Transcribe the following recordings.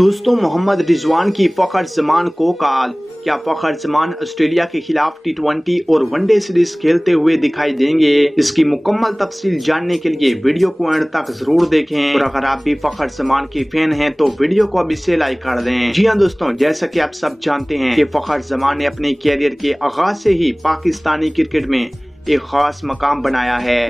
दोस्तों, मोहम्मद रिजवान की फखर जमान को काल। क्या फखर जमान ऑस्ट्रेलिया के खिलाफ टी ट्वेंटी और वनडे सीरीज़ खेलते हुए दिखाई देंगे? इसकी मुकम्मल तफसील जानने के लिए वीडियो को एंड तक ज़रूर देखें। और अगर आप भी फखर जमान की फ़ैन हैं तो वीडियो को अभी से लाइक कर दें। जी हाँ दोस्तों, जैसा कि आप सब जानते हैं कि फखर जमान ने अपने कैरियर के आगाज़ से ही पाकिस्तानी क्रिकेट में एक खास मकाम बनाया है।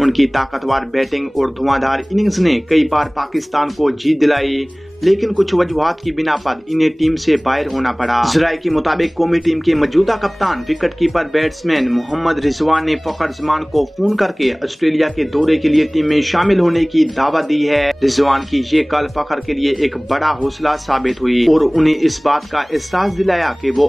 उनकी ताकतवर बैटिंग और धुआंधार इनिंग्स ने कई बार पाकिस्तान को जीत दिलाई। लेकिन कुछ वजूहत की बिना पर इन्हें टीम से बाहर होना पड़ा। जराये के मुताबिक कौमी टीम के मौजूदा कप्तान wicket keeper batsman Mohammad Rizwan ने फखर जमान को फ़ोन करके ऑस्ट्रेलिया के दौरे के लिए टीम में शामिल होने की दावा दी है। रिजवान की ये कल फखर के लिए एक बड़ा हौसला साबित हुई और उन्हें इस बात का एहसास दिलाया की वो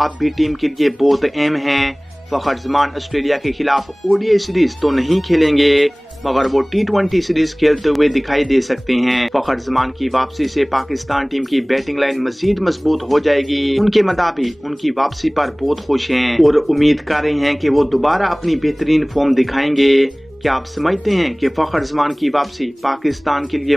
अब भी टीम के लिए बहुत अहम है। फखर जमान ऑस्ट्रेलिया के खिलाफ ओडीआई सीरीज़ तो नहीं खेलेंगे, मगर वो टी सीरीज़ खेलते हुए दिखाई दे सकते हैं। फखर जमान की वापसी से पाकिस्तान टीम की बैटिंग लाइन मजीद मज़बूत हो जाएगी। उनके मुताबिक उनकी वापसी पर बहुत खुश हैं और उम्मीद कर रहे हैं कि वो दोबारा अपनी बेहतरीन फॉर्म दिखाएँगे। क्या आप समझते हैं कि फखर जमान की वापसी पाकिस्तान के लिए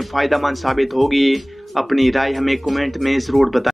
फ़ायदा मंद साबित होगी? अपनी राय हमें कमेंट में ज़रूर बताएँ।